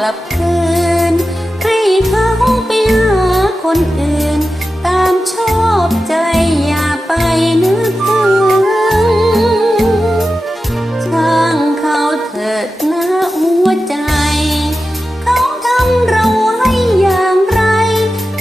กลับคืน ให้เขาไปหาคนอื่น ตามชอบใจอย่าไปนึกถึงช่างเขาเถิดนะหัวใจ เขาทำเราไว้อย่างไร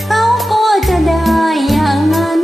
เขาก็จะได้อย่างนั้น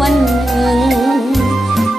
วันหนึ่ง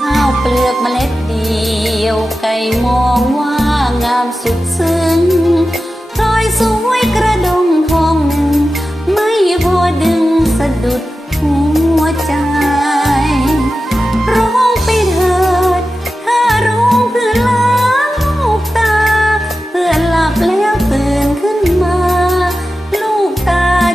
ข้าวเปลือกเมล็ดเดียวไก่มอ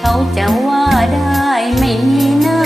เขาจะว่าได้ไม่มีน้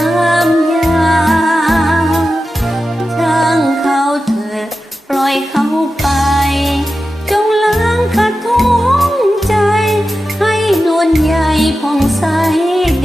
ำยาช่างเขาเถิดปล่อยเขาไป จงล้างขัดทุงใจ ให้นวลใยผ่องใส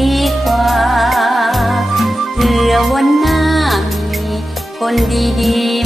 ดีกว่าเพื่อวันหน้ามีคนดีๆ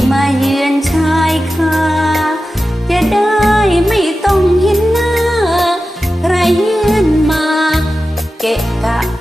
กะกะ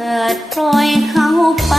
เถิดปล่อยเขาไป